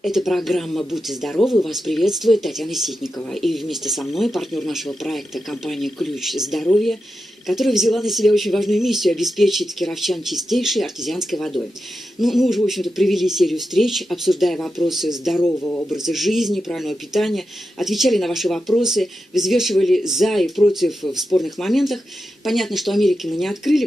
Это программа «Будьте здоровы». Вас приветствует Татьяна Ситникова. И вместе со мной партнер нашего проекта компания «Ключ здоровья», которая взяла на себя очень важную миссию обеспечить кировчан чистейшей артезианской водой. Ну, мы уже, в общем-то, провели серию встреч, обсуждая вопросы здорового образа жизни, правильного питания, отвечали на ваши вопросы, взвешивали за и против в спорных моментах. Понятно, что Америки мы не открыли,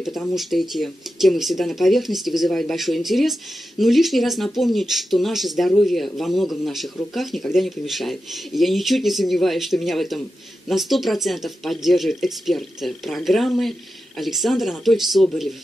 потому что эти темы всегда на поверхности вызывают большой интерес, но лишний раз напомнить, что наше здоровье во многом в наших руках никогда не помешает. И я ничуть не сомневаюсь, что меня в этом на 100% поддерживает эксперт программы Александр Анатольевич Соболев.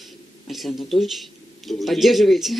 Александр Анатольевич, Добрый поддерживаете,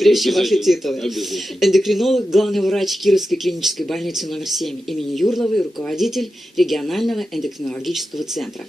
прежде ваши Обязательно. титулы. Эндокринолог, главный врач Кировской клинической больницы номер 7 имени Юрловой, руководитель регионального эндокринологического центра.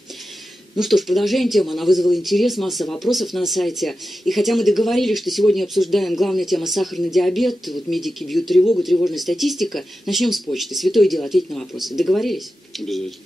Ну что ж, продолжаем тему. Она вызвала интерес, масса вопросов на сайте. И хотя мы договорились, что сегодня обсуждаем главная тема сахарный диабет, вот медики бьют тревогу, тревожная статистика, начнем с почты. Святое дело ответить на вопросы. Договорились? Обязательно.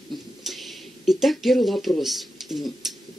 Итак, первый вопрос.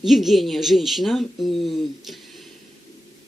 Евгения, женщина,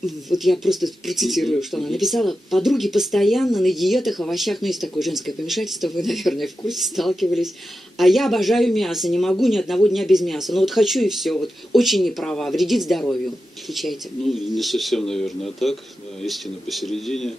вот я просто процитирую, что она написала. Подруги постоянно на диетах, овощах, ну есть такое женское помешательство, вы, наверное, в курсе сталкивались. А я обожаю мясо, не могу ни одного дня без мяса. Ну вот хочу и все, вот очень неправа, вредит здоровью. Отвечайте. Ну, не совсем, наверное, так. Да, истина посередине.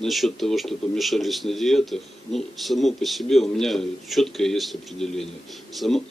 Насчет того, что помешались на диетах, ну, само по себе у меня четкое есть определение. Само,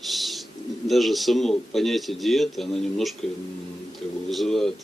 даже само понятие диета, она немножко как бы вызывает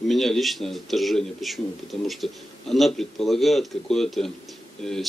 у меня лично отторжение. Почему? Потому что она предполагает какое-то э,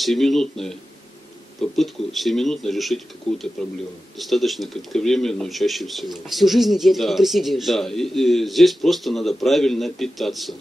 попытку семиминутно решить какую-то проблему. Достаточно кратковременную чаще всего. А всю жизнь на диетах не просидишь. Да, и, и здесь просто надо правильно питаться.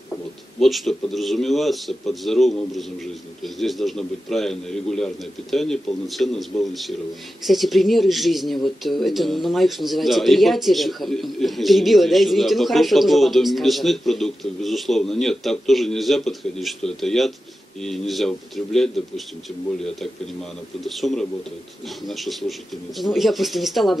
Вот. вот что подразумевается под здоровым образом жизни. То есть здесь должно быть правильное регулярное питание, полноценно сбалансированное. Кстати, пример из жизни, вот э, это Да. на моих, что называется, Да, и по- приятелях. э, э, Перебила, да, извините, ну по, хорошо, по поводу мясных продуктов, безусловно, нет, так тоже нельзя подходить, что это яд, и нельзя употреблять, допустим, тем более, я так понимаю, она продавцом работает, наша слушательница. Ну, я просто не стала об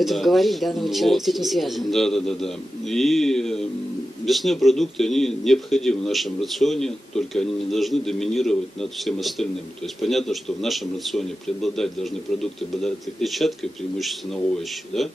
этом Да. говорить, да, но вот человек Вот. с этим связан. Да, да, да, да. И эм, мясные продукты, они необходимы в нашем рационе, только они не должны доминировать над всем остальным. То есть понятно, что в нашем рационе преобладать должны продукты богатой клетчаткой, преимущественно овощи, да,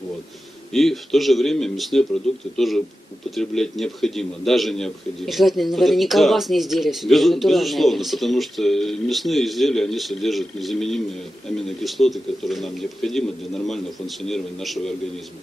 вот. И в то же время мясные продукты тоже употреблять необходимо, даже необходимо. И желательно, наверное, не да. колбасные изделия, все-таки Безу- безусловно, мясо. потому что мясные изделия, они содержат незаменимые аминокислоты, которые нам необходимы для нормального функционирования нашего организма.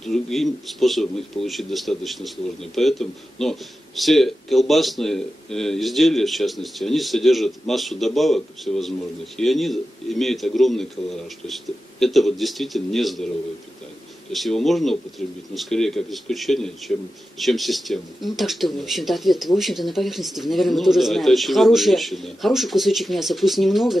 Другим способом их получить достаточно сложно. Поэтому, но все колбасные э, изделия, в частности, они содержат массу добавок всевозможных, и они имеют огромный колораж. То есть это, это вот действительно нездоровое питание. То есть его можно употребить, но скорее как исключение, чем, чем система. Ну, так что, в общем-то, ответ, в общем-то, на поверхности, наверное, мы Ну тоже да, это знаем. очевидные Хороший, вещи, да. хороший кусочек мяса, пусть немного,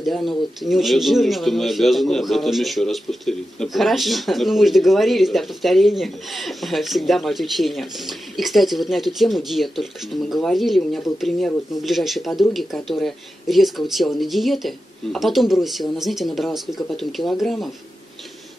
да, но вот не Но очень я думаю, жирного, что мы обязаны об этом хорошего. еще раз повторить. напомнить. Хорошо, ну мы же Напомнить. договорились, да, Да. повторение всегда мать учения. И, кстати, вот на эту тему диет только что мы говорили, у меня был пример вот ну, ближайшей подруги, которая резко вот села на диеты, а Мгм. потом бросила, она, знаете, набрала сколько потом килограммов.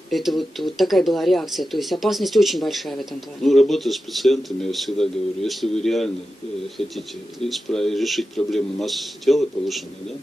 Это вот, вот такая была реакция, то есть опасность очень большая в этом плане. Ну, работая с пациентами, я всегда говорю, если вы реально э, хотите исправить, решить проблему массы тела повышенной, да,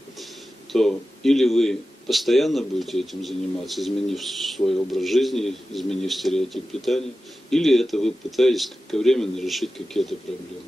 то или вы постоянно будете этим заниматься, изменив свой образ жизни, изменив стереотип питания, или это вы пытаетесь кратковременно решить какие-то проблемы.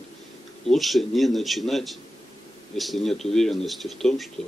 Лучше не начинать, если нет уверенности в том, что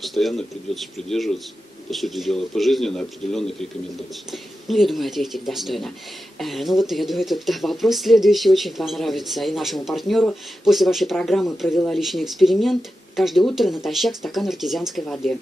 постоянно придется придерживаться, по сути дела, пожизненно определенных рекомендаций. Ну, я думаю, ответить достойно. Э, ну вот, я думаю, этот вопрос следующий очень понравится и нашему партнеру. После вашей программы провела личный эксперимент. Каждое утро натощак стакан артезианской воды.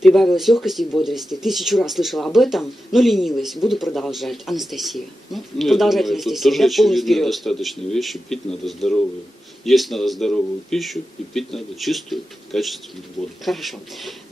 Прибавилась легкости и бодрости. Тысячу раз слышала об этом, но ленилась. Буду продолжать. Анастасия. Ну, Ну, продолжать, думаю, тут Анастасия. тоже да, очевидно достаточные вещи. Пить надо здоровую. Есть надо здоровую пищу и пить надо чистую, качественную воду. Хорошо.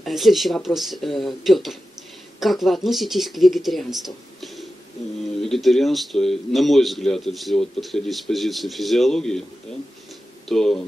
Э, Следующий вопрос, э, Петр. Как вы относитесь к вегетарианству? Э, Вегетарианство, на мой взгляд, если вот подходить с позиции физиологии, да, то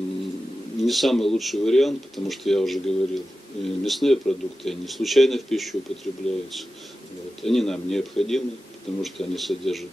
не самый лучший вариант, потому что я уже говорил, мясные продукты, они случайно в пищу употребляются. Вот. Они нам необходимы, потому что они содержат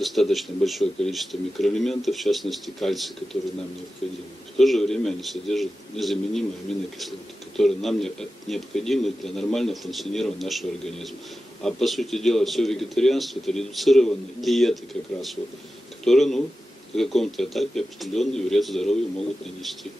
достаточно большое количество микроэлементов, в частности кальций, который нам необходим. В то же время они содержат незаменимые аминокислоты, которые нам необходимы для нормального функционирования нашего организма. А по сути дела все вегетарианство это редуцированные диеты как раз вот, которые ну, на каком-то этапе определенный вред здоровью могут нанести.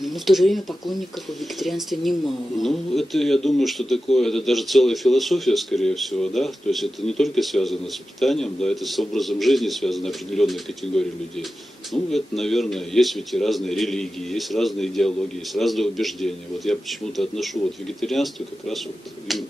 Но в то же время поклонников вегетарианства немало. Ну, это, я думаю, что такое, это даже целая философия, скорее всего, да, то есть это не только связано с питанием, да, это с образом жизни связано определенной категории людей. Ну, это, наверное, есть ведь и разные религии, есть разные идеологии, есть разные убеждения. Вот я почему-то отношу вот вегетарианство как раз вот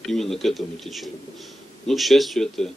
именно к этому течению. Ну, к счастью, это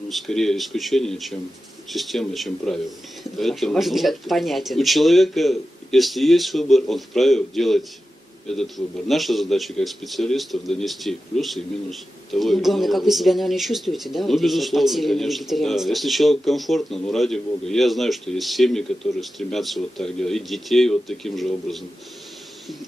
ну, скорее исключение, чем система, чем правило. Поэтому, Ваш взгляд ну, понятен. У человека если есть выбор, он вправе делать этот выбор. Наша задача как специалистов донести плюсы и минусы того ну, Главное, как вы себя, наверное, чувствуете, да? Ну, вот безусловно, конечно. Да. Если человек комфортно, ну, ради Бога. Я знаю, что есть семьи, которые стремятся вот так делать, и детей вот таким же образом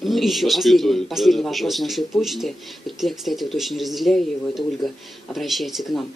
ну, и еще последний, последний да, вопрос пожалуйста. нашей почты. Вот я, кстати, вот очень разделяю его, это Ольга обращается к нам.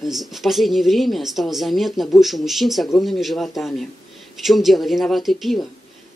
В последнее время стало заметно больше мужчин с огромными животами. В чем дело? Виноваты пиво?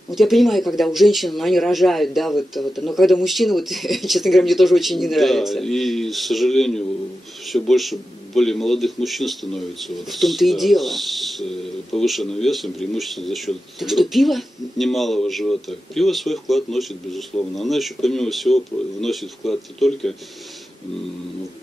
Вот я понимаю, когда у женщин, ну, они рожают, да, вот, вот, но когда мужчина, вот, честно говоря, мне тоже очень не нравится. Да, и, к сожалению, все больше более молодых мужчин становится. Вот, в том-то и дело. С э, повышенным весом, преимущественно за счет так что, пиво? немалого живота. Пиво свой вклад носит, безусловно. Она еще, помимо всего, вносит вклад не только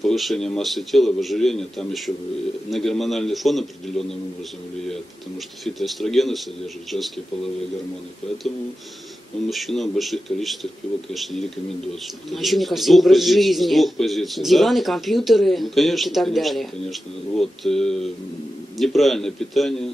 повышение массы тела, в ожирение, там еще на гормональный фон определенным образом влияет, потому что фитоэстрогены содержат женские половые гормоны, поэтому ну, мужчинам в больших количествах пива, конечно, не рекомендуется. Ну, а еще, мне кажется, образ позиций, жизни. С двух позиций. Диваны, да? компьютеры ну, конечно, и так конечно, далее. Конечно, вот. Э, неправильное питание,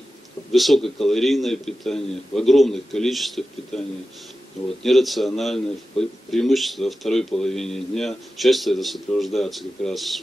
высококалорийное питание, в огромных количествах питания – вот, нерациональны, преимущество во второй половине дня. Часто это сопровождается как раз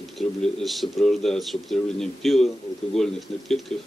сопровождается употреблением пива, алкогольных напитков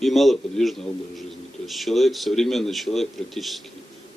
и малоподвижный образ жизни. То есть человек, современный человек практически,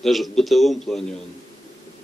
даже в бытовом плане он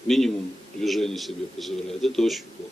минимум движения себе позволяет. Это очень плохо.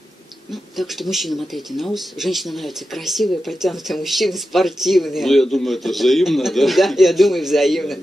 Ну, так что мужчина мотайте на ус. Женщина нравится красивые, подтянутые, мужчины спортивные. Ну, я думаю, это взаимно, да? Да, я думаю, взаимно.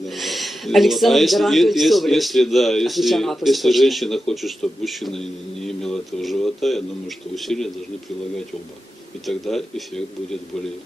Александр а если, если, да, если, если женщина хочет, чтобы мужчина не имел этого живота, я думаю, что усилия должны прилагать оба. И тогда эффект будет более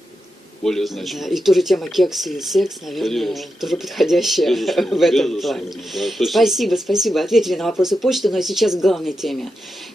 более значимой. Да, и тоже тема кекс и секс, наверное, Конечно. тоже подходящая безусловно, в этом безусловно, плане. Да, спасибо, спасибо. Ответили на вопросы почты, но сейчас к главной теме.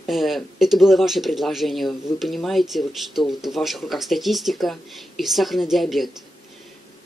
Э, это было ваше предложение. Вы понимаете, вот, что вот в ваших руках статистика и сахарный диабет.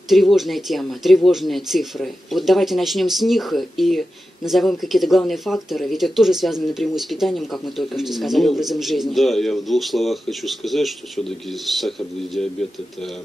Тревожная тема, тревожные цифры. Вот давайте начнем с них и назовем какие-то главные факторы, ведь это тоже связано напрямую с питанием, как мы только что сказали, ну, образом жизни. Да, я в двух словах хочу сказать, что все-таки сахарный диабет это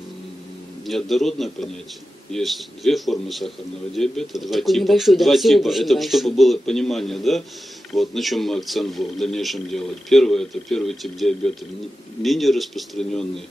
неоднородное понятие. Есть две формы сахарного диабета, два Такой типа. Небольшой, да, два типа. Это небольшой. чтобы было понимание, да, вот на чем мы акцент будем в дальнейшем делать. Первое это первый тип диабета, менее распространенный.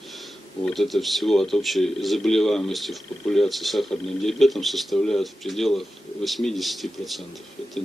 Вот это всего от общей заболеваемости в популяции сахарным диабетом составляет в пределах 80%. Это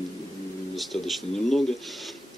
достаточно немного.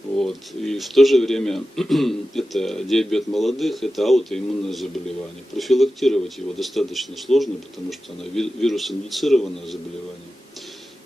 Вот. И в то же время это диабет молодых, это аутоиммунное заболевание. Профилактировать его достаточно сложно, потому что оно вирус-индуцированное заболевание.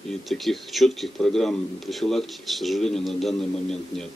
И таких четких программ профилактики, к сожалению, на данный момент нет.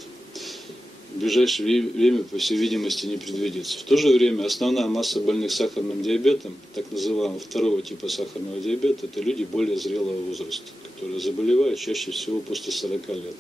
В ближайшее время, по всей видимости, не предвидится. В то же время основная масса больных сахарным диабетом, так называемого второго типа сахарного диабета, это люди более зрелого возраста, которые заболевают чаще всего после 40 лет.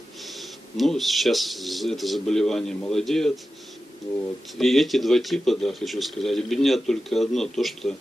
Ну, сейчас это заболевание молодеет. Вот. И эти два типа, да, хочу сказать, объединяют только одно, то, что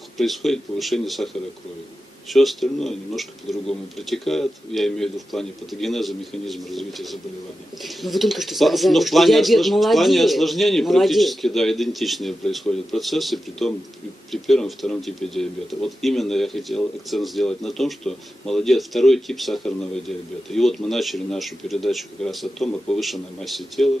происходит повышение сахара крови. Все остальное немножко по-другому протекает. Я имею в виду в плане патогенеза, механизма развития заболевания. Ну, вы только что сказали, Но в плане, ослож... в плане осложнений молодеет. практически да, идентичные происходят процессы, при том при первом и втором типе диабета. Вот именно я хотел акцент сделать на том, что молодец второй тип сахарного диабета. И вот мы начали нашу передачу как раз о том, о повышенной массе тела,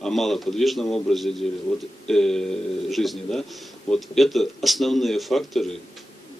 о малоподвижном образе дела, вот, э, жизни. Да? Вот это основные факторы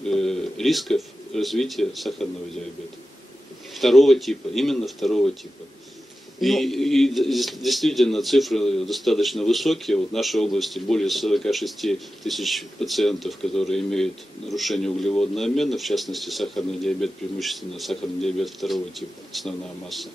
рисков развития сахарного диабета. Второго типа, именно второго типа. И, ну, и действительно цифры достаточно высокие. Вот в нашей области более 46 тысяч пациентов, которые имеют нарушение углеводного обмена, в частности сахарный диабет, преимущественно сахарный диабет второго типа, основная масса.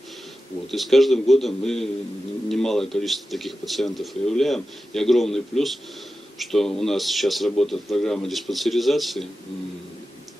Вот. И с каждым годом мы немалое количество таких пациентов выявляем. И огромный плюс, что у нас сейчас работает программа диспансеризации.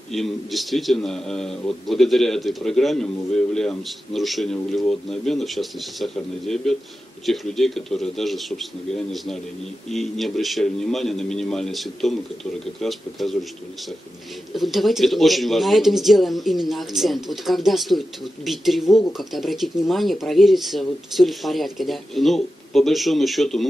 Им действительно, э, вот благодаря этой программе мы выявляем нарушение углеводного обмена, в частности сахарный диабет, у тех людей, которые даже, собственно говоря, не знали и не обращали внимания на минимальные симптомы, которые как раз показывали, что у них сахарный диабет. Вот давайте Это очень важно. на этом сделаем именно акцент. Да. Вот когда стоит вот, бить тревогу, как-то обратить внимание, провериться, вот, все ли в порядке, да? Ну, по большому счету мы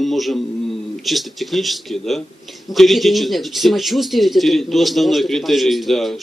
можем чисто технически, да, ну, теоретически, знаю, самочувствие, тери, это, ну, основной да, критерий, да,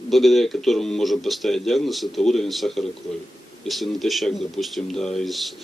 благодаря которому мы можем поставить диагноз, это уровень сахара крови. Если натощак, mm. допустим, да, из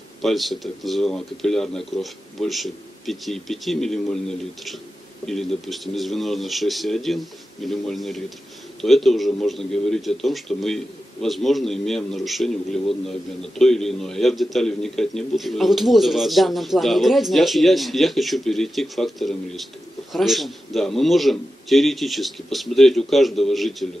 пальца, так называемая капиллярная кровь, больше 5,5 миллимоль на литр, или, допустим, из венозной 6,1 миллимоль на литр, то это уже можно говорить о том, что мы возможно, имеем нарушение углеводного обмена, то или иное. Я в детали вникать не буду. А вот возраст в данном плане да, играет вот значение? Я, я, я хочу перейти к факторам риска. Хорошо. Есть, да, мы можем теоретически посмотреть у каждого жителя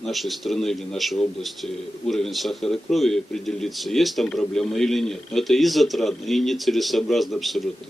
нашей страны или нашей области уровень сахара крови и определиться, есть там проблема или нет. Но это и затратно, и нецелесообразно абсолютно.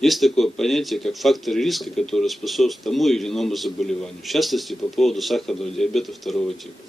Есть такое понятие, как факторы риска, которые способствуют тому или иному заболеванию. В частности, по поводу сахарного диабета второго типа.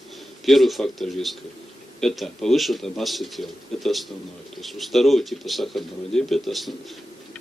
Первый фактор риска – это повышенная масса тела. Это основное. То есть у второго типа сахарного диабета основ...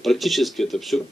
практически это все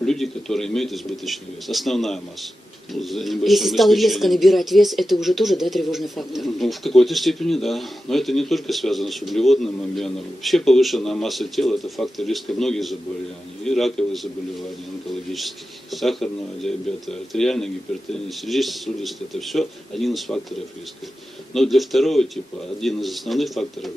люди, которые имеют избыточный вес. Основная масса. Ну, Если стал резко набирать вес, это уже тоже да, тревожный фактор? Ну, в какой-то степени да. Но это не только связано с углеводным обменом. Вообще повышенная масса тела – это фактор риска многих заболеваний. И раковых заболеваний, онкологических, сахарного диабета, артериальной гипертензии, сердечно-сосудистой – это все один из факторов риска. Но для второго типа один из основных факторов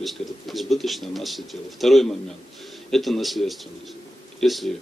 риска – это избыточная масса тела. Второй момент – это наследственность. Если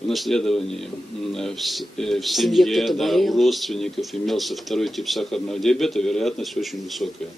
в наследовании в, э, в семье, да, у родственников имелся второй тип сахарного диабета, вероятность очень высокая.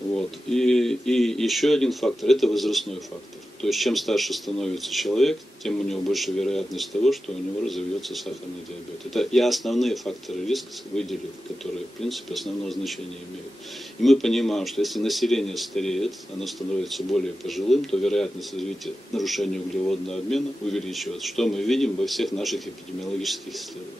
Вот. И, и еще один фактор – это возрастной фактор. То есть чем старше становится человек, тем у него больше вероятность того, что у него разовьется сахарный диабет. Это я основные факторы риска выделил, которые, в принципе, основное значение имеют. И мы понимаем, что если население стареет, оно становится более пожилым, то вероятность развития нарушения углеводного обмена увеличивается, что мы видим во всех наших эпидемиологических исследованиях.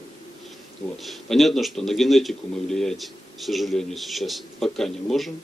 Вот. Понятно, что на генетику мы влиять, к сожалению, сейчас пока не можем.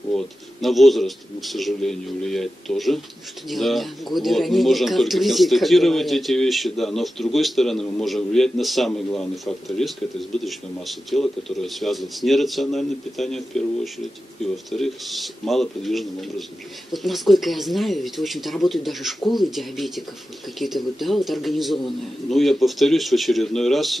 Вот. На возраст к сожалению, влиять тоже. Что делать, да. да. Годы вот. Мы можем только констатировать эти вещи, да, но с другой стороны мы можем влиять на самый главный фактор риска, это избыточную массу тела, которая связана с нерациональным питанием в первую очередь, и во-вторых, с малоподвижным образом жизни. Вот насколько я знаю, ведь, в общем-то, работают даже школы диабетиков, какие-то вот, да, вот организованные. Ну, я повторюсь в очередной раз,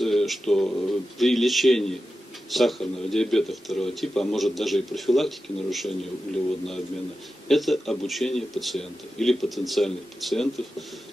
э, что э, при лечении сахарного диабета второго типа, а может даже и профилактики нарушения углеводного обмена, это обучение пациентов или потенциальных пациентов,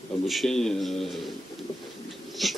обучение э,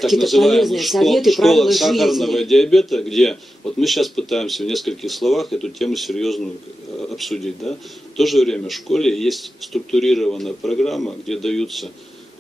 так называемых школ, школах сахарного жизни. диабета, где вот мы сейчас пытаемся в нескольких словах эту тему серьезную э, обсудить. Да? В то же время в школе есть структурированная программа, где даются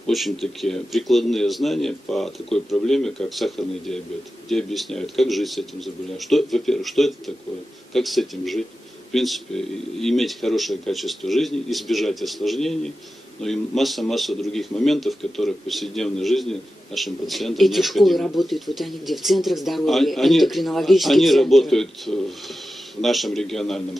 очень такие прикладные знания по такой проблеме, как сахарный диабет, где объясняют, как жить с этим заболеванием. Что, во-первых, что это такое, как с этим жить, в принципе, иметь хорошее качество жизни, избежать осложнений, но и масса-масса других моментов, которые в повседневной жизни нашим пациентам Эти необходимы. школы работают, вот они где? В центрах здоровья, а, они, эндокринологических Они центры. работают в нашем региональном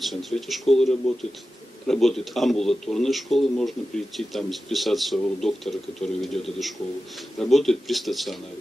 центре, эти школы работают работает амбулаторная школа, можно прийти там записаться у доктора, который ведет эту школу. Работает при стационаре.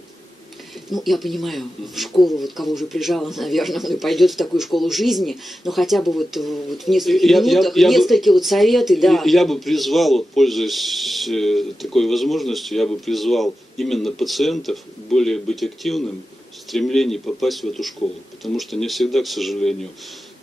Ну, я понимаю, в школу, вот кого уже прижала, наверное, он и пойдет в такую школу жизни, но хотя бы вот, вот в нескольких я, минутах, я, я несколько бы, вот советы, да. Я, я бы призвал, вот, пользуясь э, такой возможностью, я бы призвал именно пациентов более быть активным в стремлении попасть в эту школу, потому что не всегда, к сожалению,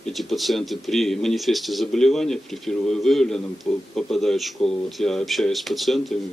эти пациенты при манифесте заболевания, при впервые выявленном, попадают в школу. Вот я общаюсь с пациентами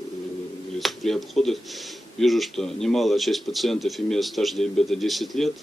э, при обходах, вижу, что немалая часть пациентов имеет стаж диабета 10 лет,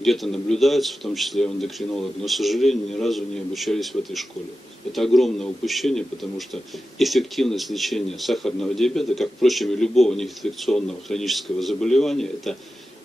где-то наблюдается, в том числе эндокринолог, но, к сожалению, ни разу не обучались в этой школе. Это огромное упущение, потому что эффективность лечения сахарного диабета, как, впрочем, и любого неинфекционного хронического заболевания, это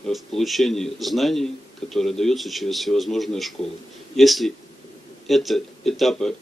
в получении знаний, которые даются через всевозможные школы. Если это этапы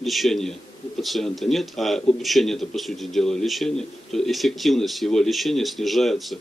лечения у пациента нет, а обучение это по сути дела лечение, то эффективность его лечения снижается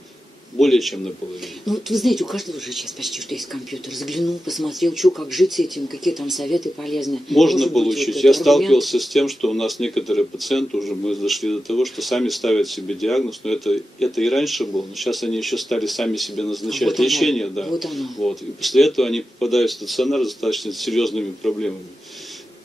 более чем наполовину. Ну, вот вы знаете, у каждого же сейчас почти что есть компьютер. Заглянул, посмотрел, что, как жить с этим, какие там советы полезны. Можно Может получить. вот Я аргумент... сталкивался с тем, что у нас некоторые пациенты уже мы дошли до того, что сами ставят себе диагноз, но это, это и раньше было, но сейчас они еще стали сами себе назначать вот лечение. Оно. Да. Вот оно. Вот. И после этого они попадают в стационар с достаточно серьезными проблемами.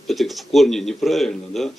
Это в корне неправильно, да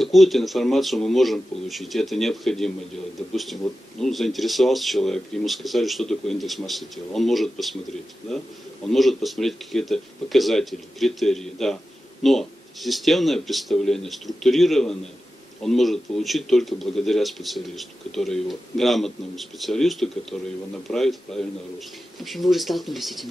какую-то информацию мы можем получить, и это необходимо делать. Допустим, вот, ну, заинтересовался человек, ему сказали, что такое индекс массы тела. Он может посмотреть, да? он может посмотреть какие-то показатели, критерии, да. Но системное представление, структурированное, он может получить только благодаря специалисту, который его, грамотному специалисту, который его направит в правильное русло. В общем, вы уже столкнулись с этим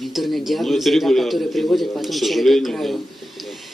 интернет-диагнозом, ну, да, который приводит потом человека к краю. Да. Э,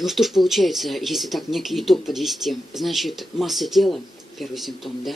ну что ж получается, если так некий итог подвести, значит, масса тела, первый симптом, да,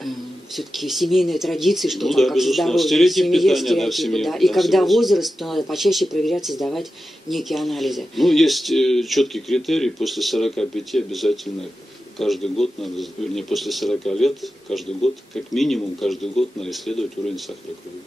э, все-таки семейные традиции, что ну, там да, как здоровье, в семье, питания, стереотипы, да, в семье, да. И да, когда возраст, то надо почаще проверять и сдавать некие анализы. Ну, есть э, четкий критерий, после 45 обязательно каждый год надо, вернее, после 40 лет, каждый год, как минимум каждый год надо исследовать уровень сахара крови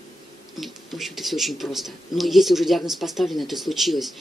в общем-то, все очень просто. Но если уже диагноз поставлен, это случилось,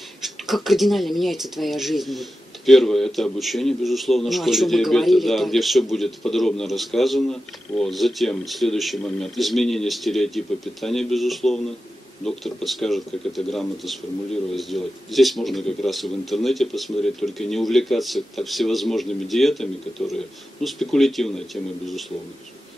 как кардинально меняется твоя жизнь? Первое – это обучение, безусловно, в ну, школе диабета, говорили, да, да. где все будет подробно рассказано. Вот. Затем, следующий момент – изменение стереотипа питания, безусловно. Доктор подскажет, как это грамотно сформулировать, сделать. Здесь можно как раз и в интернете посмотреть, только не увлекаться так всевозможными диетами, которые, ну, спекулятивная тема, безусловно.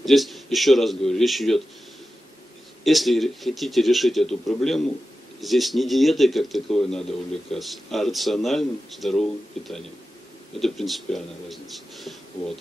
Здесь, еще раз говорю, речь идет если хотите решить эту проблему, здесь не диетой как таковой надо увлекаться, а рациональным, здоровым питанием. Это принципиальная разница. Вот.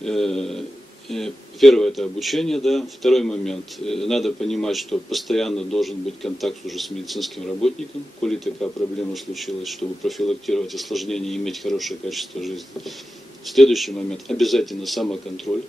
Э, э, первое это обучение, да. Второй момент. Э, надо понимать, что постоянно должен быть контакт уже с медицинским работником, коли такая проблема случилась, чтобы профилактировать осложнения и иметь хорошее качество жизни. Следующий момент. Обязательно самоконтроль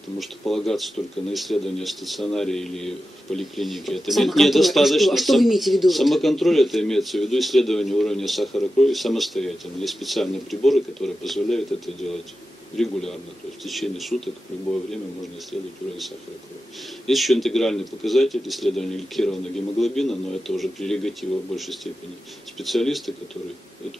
потому что полагаться только на исследования в стационаре или в поликлинике это недостаточно. А что, а что вы имеете в виду? Самоконтроль это имеется в виду исследование уровня сахара крови самостоятельно. Есть специальные приборы, которые позволяют это делать регулярно, то есть в течение суток в любое время можно исследовать уровень сахара крови. Есть еще интегральный показатель исследования гликированного гемоглобина, но это уже прерогатива в большей степени специалисты, которые эту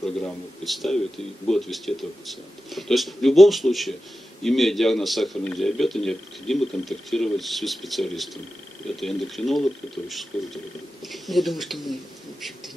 программу представят и будут вести этого пациента. То есть в любом случае имея диагноз сахарного диабета, необходимо контактировать с специалистом. Это эндокринолог, это участковый терапевт. Ну, я думаю, что мы, в общем-то,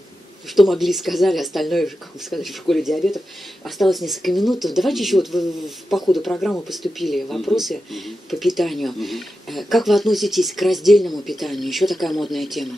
что могли сказали, остальное, как вы сказали, в школе диабетов. Осталось несколько минут. Давайте еще вот вы, по ходу программы поступили вопросы -huh. по питанию. -huh. Как вы относитесь к раздельному питанию? Еще такая модная тема.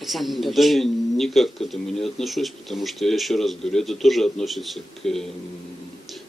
Александр Анатольевич. Да я никак к этому не отношусь, потому что я еще раз говорю, это тоже относится к к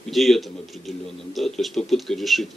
диетам определенным, да, то есть попытка решить,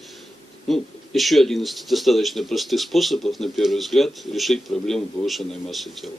ну, еще один из достаточно простых способов, на первый взгляд, решить проблему повышенной массы тела.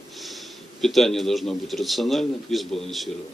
Питание должно быть рациональным и сбалансированным.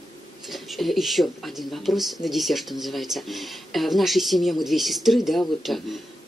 Э, еще один вопрос на десерт, что называется. Mm. В нашей семье мы две сестры, да, вот -hmm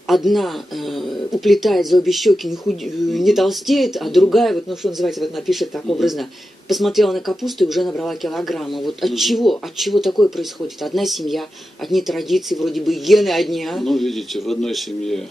одна э, уплетает за обе щеки, не, худ... не толстеет, а другая, вот, ну, что называется, вот напишет так образно, посмотрела на капусту и уже набрала килограмма. Вот от чего, от чего такое происходит? Одна семья, одни традиции, вроде бы гены одни, а? Ну, видите, в одной семье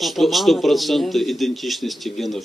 сто процентов да? идентичности генов,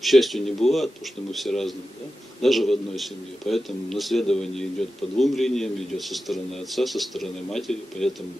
к счастью, не бывает, потому что мы все разные, да? даже в одной семье. Поэтому наследование идет по двум линиям, идет со стороны отца, со стороны матери, поэтому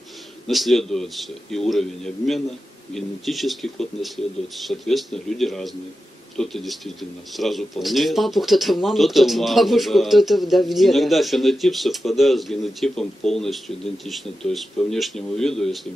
наследуется и уровень обмена, генетический код наследуется, соответственно, люди разные. Кто-то действительно сразу полнеет. Кто в папу, кто-то в маму, кто-то, кто в, маму, бабушку, да. кто-то в, да, в деда. Иногда фенотип совпадает с генотипом полностью идентично. То есть по внешнему виду, если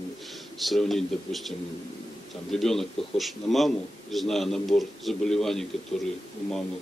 сравнить, допустим, там, ребенок похож на маму, зная набор заболеваний, которые у мамы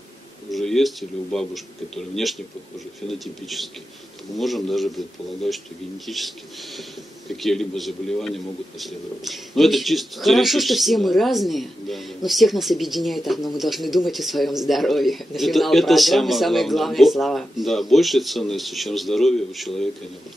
уже есть, или у бабушки, которые внешне похожи, фенотипически, то мы можем даже предполагать, что генетически какие-либо заболевания могут наследоваться. Но это чисто Хорошо, что все да. мы разные, да, да. но всех нас объединяет одно. Мы должны думать о своем здоровье. На это, финал это программы самое, самые главные Бо, слова. Да, большей ценности, чем здоровье у человека нет.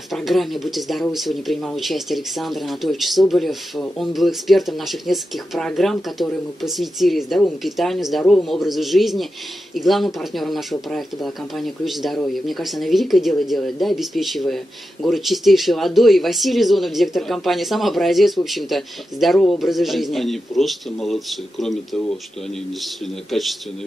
В программе «Будьте здоровы» сегодня принимал участие Александр Анатольевич Соболев. Он был экспертом наших нескольких программ, которые мы посвятили здоровому питанию, здоровому образу жизни. И главным партнером нашего проекта была компания «Ключ здоровья». Мне кажется, она великое дело делает, да, обеспечивая город чистейшей водой. И Василий Зонов, директор компании, сам образец, в общем-то, здорового образа жизни. Они, они просто молодцы. Кроме того, что они действительно качественные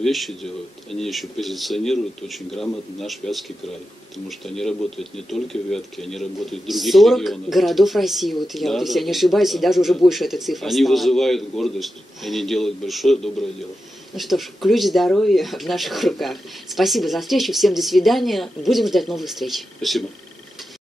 вещи делают, они еще позиционируют очень грамотно наш Вятский край потому что они работают не только в Вятке, они работают в других 40 регионах. городов России, вот я, Да, вот, если да, я не ошибаюсь, да, и даже да. уже больше эта цифра Они стала. вызывают гордость, они делают большое доброе дело. Ну что ж, ключ здоровья в наших руках. Спасибо за встречу, всем до свидания, будем ждать новых встреч. Спасибо.